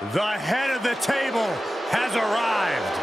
The head of the table has arrived.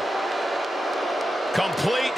Complete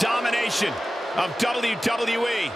domination of WWE.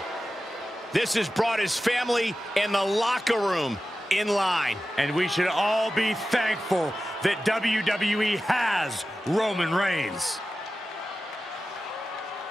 This has brought his family and the locker room in line. And we should all be thankful that WWE has Roman Reigns.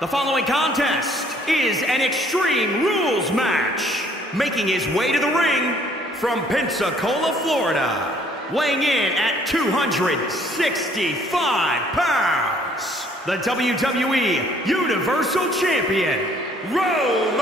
The following contest is an Extreme Rules match. Making his way to the ring from Pensacola, Florida. Weighing in at 265 pounds. The WWE Universal Champion, Roman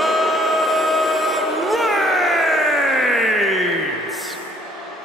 Reigns!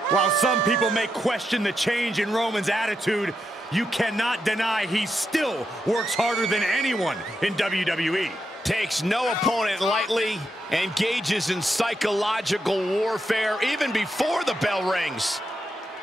While some people may question the change in Roman's attitude, you cannot deny he still works harder than anyone in WWE. Takes no opponent lightly, engages in psychological warfare even before the bell rings.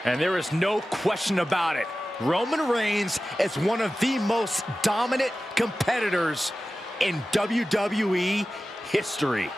And there is no question about it. Roman Reigns is one of the most dominant competitors in WWE history.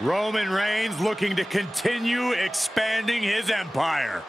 Roman Reigns looking to continue expanding his empire.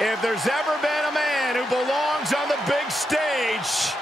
If there's ever been a man who belongs on the big stage,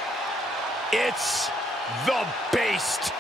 it's the Beast.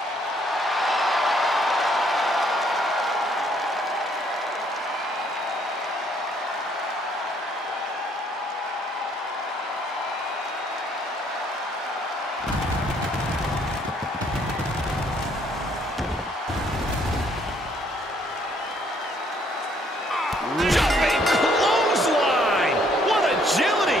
Jumping clothesline! What agility!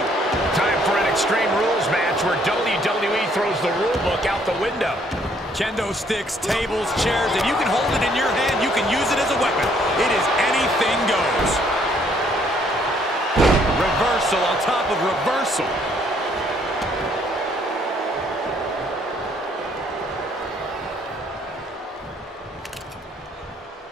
Time for an Extreme Rules match where WWE throws the rule book out the window. Kendo sticks, tables, chairs. If you can hold it in your hand, you can use it as a weapon. It is anything goes. Reversal on top of reversal.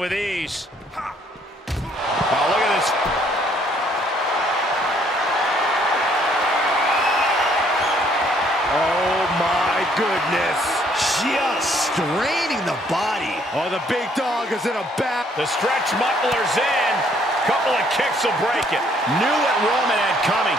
With ease. Oh, look at this. Oh my goodness. Just straining the body. Oh, the big dog is in a bad... The stretch muffler's in. Couple of kicks will break it. Knew what Roman had coming.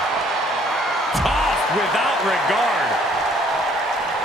Tossed without regard.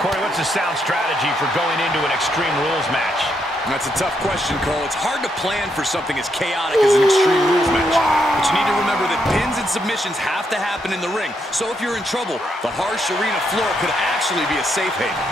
Corey, what's the sound strategy for going into an Extreme Rules match? That's a tough question, Cole. It's hard to plan for something as chaotic as an Extreme Rules match. But you need to remember that pins and submissions have to happen in the ring. So if you're in trouble, the harsh arena floor could actually be a safe haven.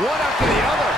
One after the other.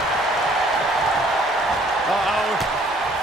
Uh-oh.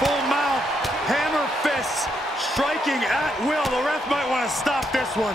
Full mount. Hammer fists. Striking at will. The ref might want to stop this one.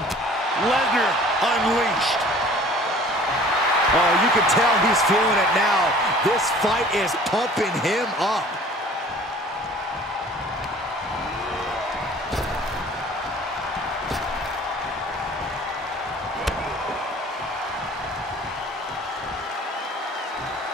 Lesnar unleashed. Oh, you can tell he's feeling it now. This fight is pumping him up.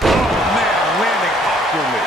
Oh man, landing awkwardly.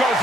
Goes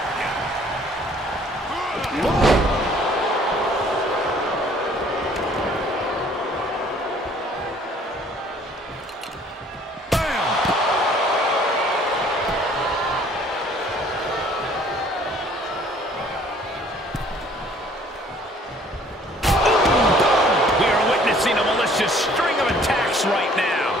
witnessing a string of attacks right now.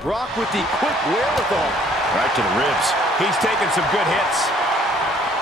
Brock with the quick wherewithal. Right to the ribs. He's taking some good hits.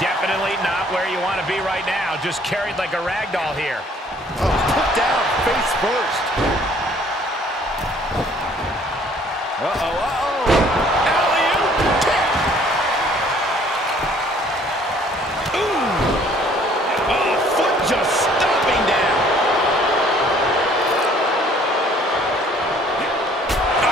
Definitely not where you want to be right now. Just carried like a rag doll here. Oh, put down face first. Uh-oh, uh-oh.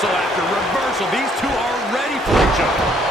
Reversal after reversal. These two are ready for each other.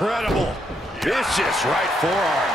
Incredible. Vicious right forearm.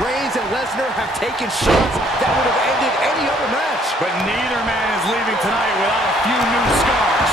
Reigns and Lesnar have taken shots that would have ended any other match. But neither man is leaving tonight without a few new scars.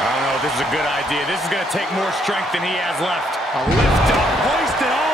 I don't know if this is a good idea. This is going to take more strength than he has left. A lift up, hoisted on.